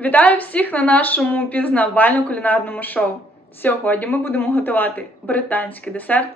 Вітаю всіх на нашому пізнавально-кулінарному шоу. Сьогодні ми будемо готувати британський десерт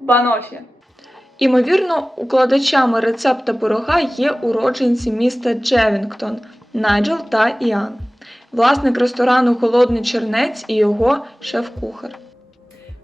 банофі. Імовірно, укладачами рецепта пирога є уродженці міста Джевінгтон Найджел та Іан, власник ресторану Холодний Чернець і його шеф-кухар.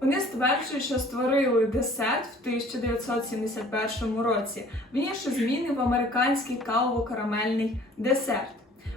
Вони стверджують, що створили десерт в 1971 році, внісши зміни в американський кавово-карамельний десерт.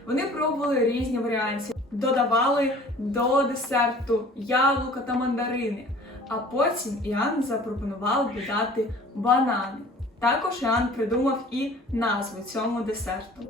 Вони пробували різні варіації, додавали до десерту яблука та мандарини. А потім Іоанн запропонував додати банани. Також Іоанн придумав і назву цьому десерту.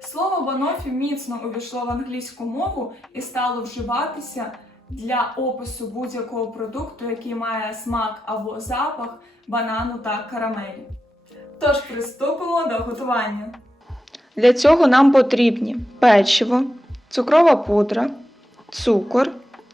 Слово банофі міцно увійшло в англійську мову і стало вживатися для опису будь-якого продукту, який має смак або запах банану та карамелі. Тож приступимо до готування. Для цього нам потрібні печиво, цукрова пудра, цукор,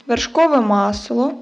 вершкове масло,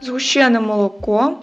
згущене молоко,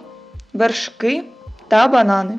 вершки та банани.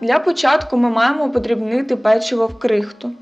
Для початку ми маємо подрібнити печиво в крихту.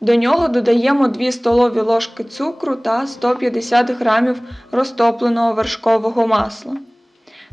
До нього додаємо 2 столові ложки цукру та 150 грамів розтопленого вершкового масла.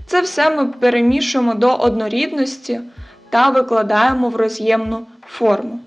Це все ми перемішуємо до однорідності та викладаємо в роз'ємну форму.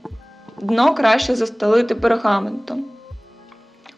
Дно краще застелити пергаментом.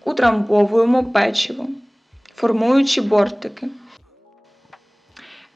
Утрамбовуємо печиво, формуючи бортики.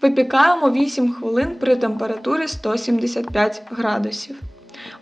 Випікаємо 8 хвилин при температурі 175 градусів.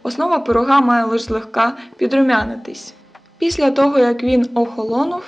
Основа пирога має лише злегка підрумянитись. Після того, як він охолонув,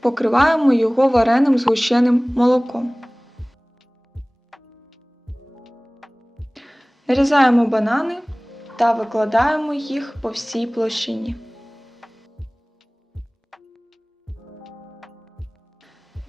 покриваємо його вареним згущеним молоком. Нарізаємо банани та викладаємо їх по всій площині.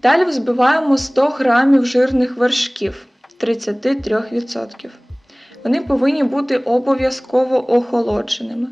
Далі взбиваємо 100 г жирних вершків 33%. Вони повинні бути обов'язково охолодженими.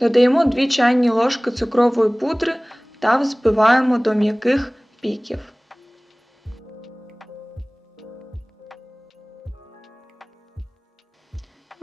Додаємо 2 чайні ложки цукрової пудри та взбиваємо до м'яких піків.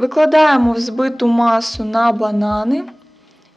Викладаємо взбиту масу на банани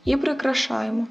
і прикрашаємо.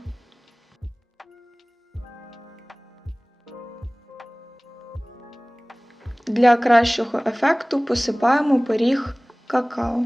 Для кращого ефекту посипаємо пиріг какао.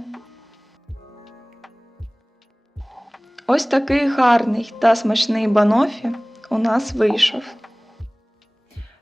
Ось такий гарний та смачний банофі у нас вийшов.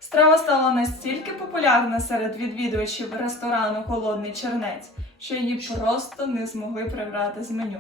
Страва стала настільки популярна серед відвідувачів ресторану Холодний Чернець, що її просто не змогли прибрати з меню.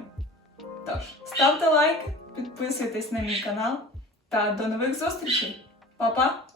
Тож, ставте лайки, підписуйтесь на мій канал та до нових зустрічей. Па-па!